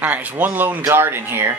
Alright, there's one lone guard in here.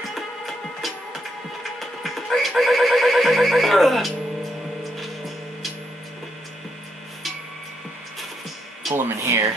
Pull him in here.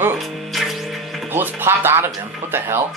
Oh, bullets popped out of him. What the hell?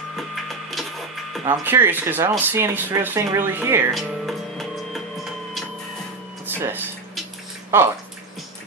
I'm curious because I don't see any sort of thing really here. What's this? Oh,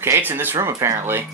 okay, it's in this room apparently.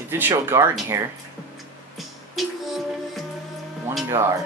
It did show a guard in here. One guard.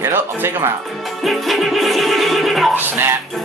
Get up, I'll take him out. Snap.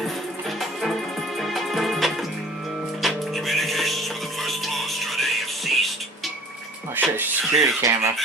Security camera.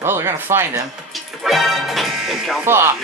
Well, they're gonna find him. Fuck.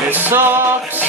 This sucks.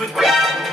Hmm?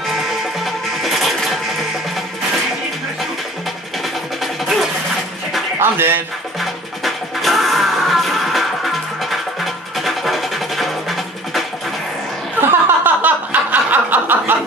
I'm dead.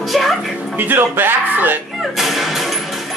Jack! He did a backflip.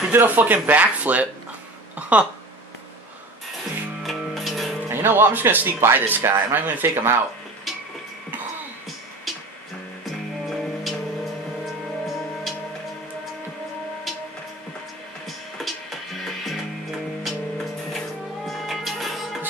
He did a fucking backflip. Huh. And you know what? I'm just gonna sneak by this guy. I'm not even gonna take him out.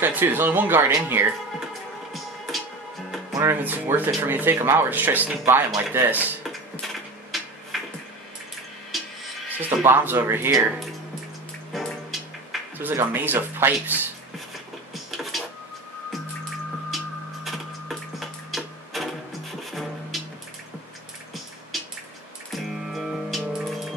Guy too. There's only one guard in here. Wonder if it's worth it for me to take him out or just try to sneak by him like this. It's just the bombs over here. There's like a maze of pipes.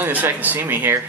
Think this guy can see me here.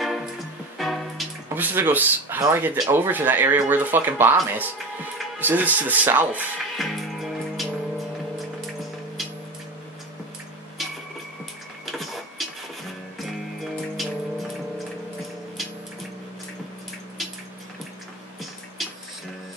I'm supposed to go. How do I get over to that area where the fucking bomb is? This is to the south.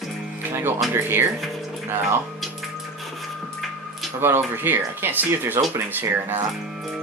Can I go under here? No. What about over here? I can't see if there's openings here or not.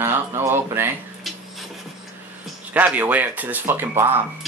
No, no opening. Eh? There's gotta be a way to this fucking bomb.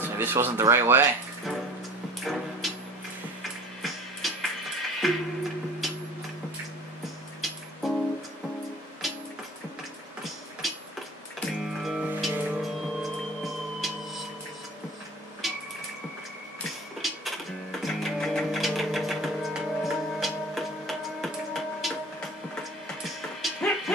So this wasn't the right way.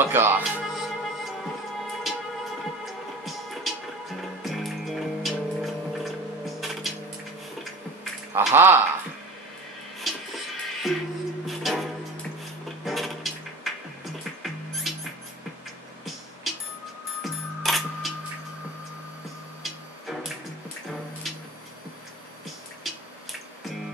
Fuck off. Aha!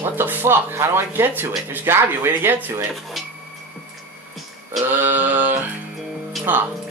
What the fuck? How do I get to it? There's gotta be a way to get to it. Uh. Huh.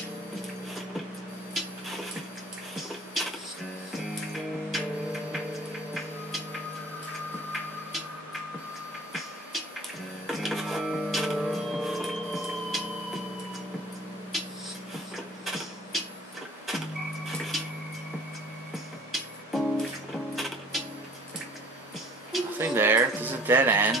Dead end.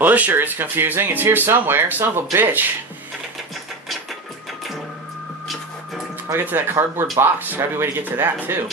Well, this sure is confusing. It's here somewhere. Son of a bitch. How do I get to that cardboard box? Gotta be a way to get to that, too.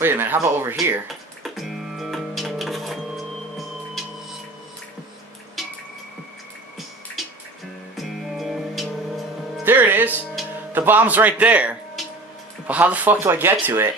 Wait a minute, how about over here? There it is! The bomb's right there. But how the fuck do I get to it?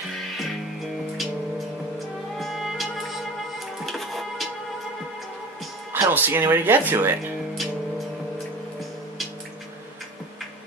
I don't see any way to get to it.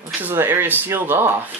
Looks as though the area's sealed off.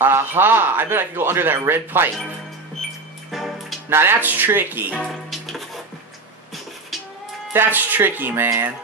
Aha! I bet I could go under that red pipe. Now that's tricky. That's tricky, man.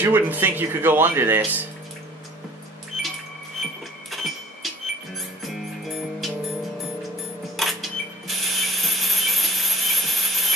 you wouldn't think you could go under this.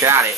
Got it.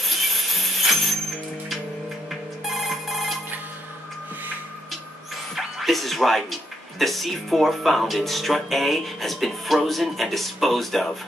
This is Raiden. The C4 found in strut A has been frozen and disposed of.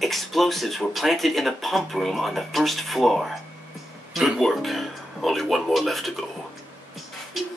Explosives were planted in the pump room on the first floor. Good work. Only one more left to go.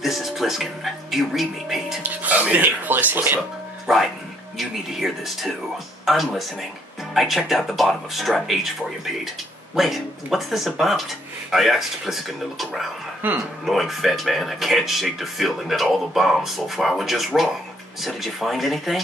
This is Pliskin. Do you read me, Pete? I'm here. Big Pliskin. What's up? Raiden, you need to hear this too. I'm listening. I checked out the bottom of strut H for you, Pete. Wait, what's this about? I asked Pliskin to look around. Hmm. Knowing Fat Man, I can't shake the feeling that all the bombs so far were just wrong. So did you find anything?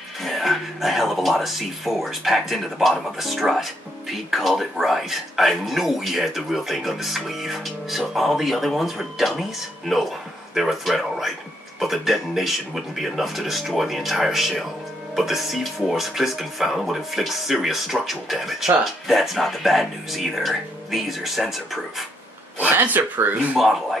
Yeah, a hell of a lot of C4s packed into the bottom of the strut. Pete called it right. I knew he had the real thing on his sleeve. So all the other ones were dummies? No, they're a threat, all right. But the detonation wouldn't be enough to destroy the entire shell. But the C4s Pliskin found would inflict serious structural damage. Huh. That's not the bad news either. These are sensor proof. Sensor proof? New model, I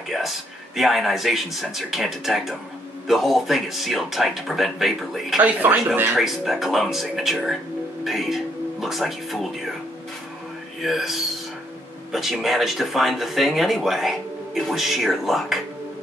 guess. The ionization sensor can't detect them. The whole thing is sealed tight to prevent vapor leak. How you and find there's them, no then? trace of that cologne signature. Pete, looks like he fooled you. Yes. But you managed to find the thing anyway. It was sheer luck.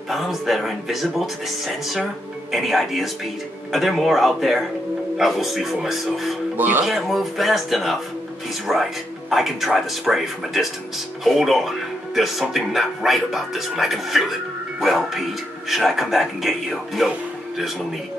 Bombs that are invisible to the sensor? Any ideas, Pete? Are there more out there? I'll see for myself. What? You can't move fast enough. He's right. I can try the spray from a distance. Hold on. There's something not right about this one. I can feel it. Well, Pete, should I come back and get you? No, there's no need.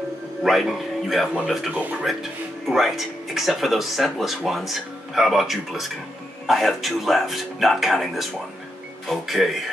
Raiden, you have one left to go, correct? Right, except for those scentless ones. How about you, Pliskin? I have two left, not counting this one. Okay.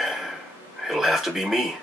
It'll have to be me.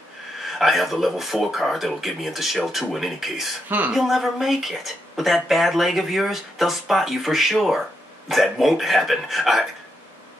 I have the level 4 card that'll get me into Shell 2 in any case. Hmm. You'll never make it. With that bad leg of yours, they'll spot you for sure. That won't happen. I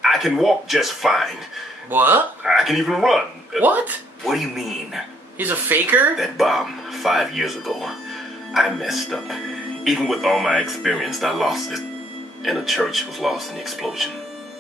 I can walk just fine. What? I can even run. What? What do you mean? He's a faker? That bomb five years ago. I messed up. Even with all my experience, I lost it. And the church was lost in the explosion.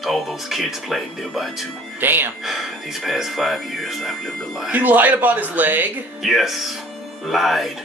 All those kids playing nearby too. Damn. These past five years, I've lived a lie. He lied about his leg? Yes, lied.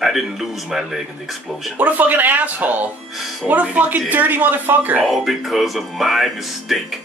I didn't lose my leg in the explosion. What a fucking asshole. So What a fucking dead. dirty motherfucker. All because of my mistake.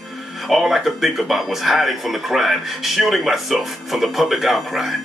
All I could think about was hiding from the crime, shielding myself from the public outcry.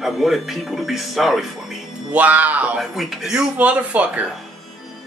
I wanted people to be sorry for me. Wow. My weakness. You motherfucker.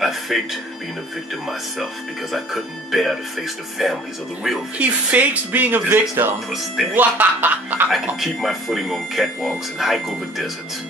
I faked being a victim myself because I couldn't bear to face the families of the real victims. He fakes being a This is victim. Wow. I can keep my footing on catwalks and hike over deserts.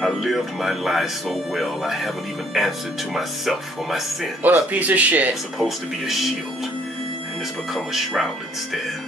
I lived my life so well, I haven't even answered to myself for my sins. What a piece of shit. It's supposed to be a shield, and it's become a shroud instead.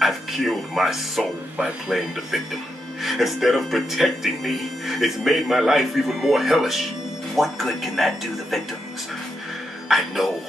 I've killed my soul by playing the victim. Instead of protecting me, it's made my life even more hellish. What good can that do the victims? I know.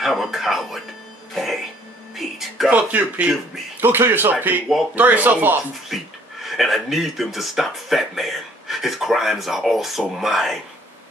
I'm a coward. Hey, Pete. God Fuck you, Pete. me. Go kill yourself, I can Pete. walk with Throw my yourself own off. two feet, and I need them to stop Fat Man. His crimes are also mine.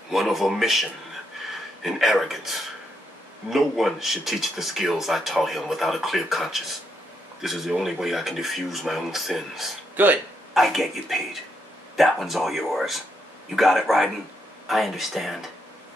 One of omission and arrogance. No one should teach the skills I taught him without a clear conscience. This is the only way I can diffuse my own sins. Good. I get you, Pete. That one's all yours. You got it, Raiden? I understand.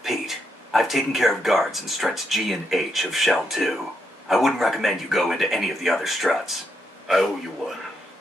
Pete, I've taken care of guards in struts G and H of Shell 2. I wouldn't recommend you go into any of the other struts. I owe you one.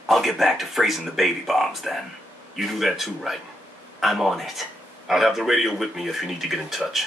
I'll get back to freezing the baby bombs then. You do that too, right? I'm on it. I'll have the radio with me if you need to get in touch.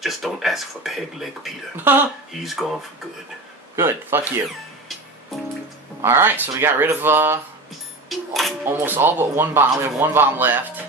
Just don't ask for Peg Leg Peter. He's gone for good. Good. Fuck you. Alright, so we got rid of uh almost all but one bomb. We have one bomb left.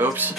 Oops.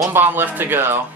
One bomb left to go.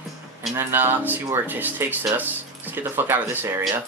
And then uh see where it just takes us. Let's get the fuck out of this area.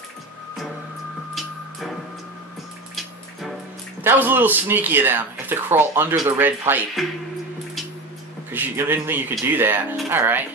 That was a little sneaky of them. You have to crawl under the red pipe. Because you, you didn't think you could do that. Alright.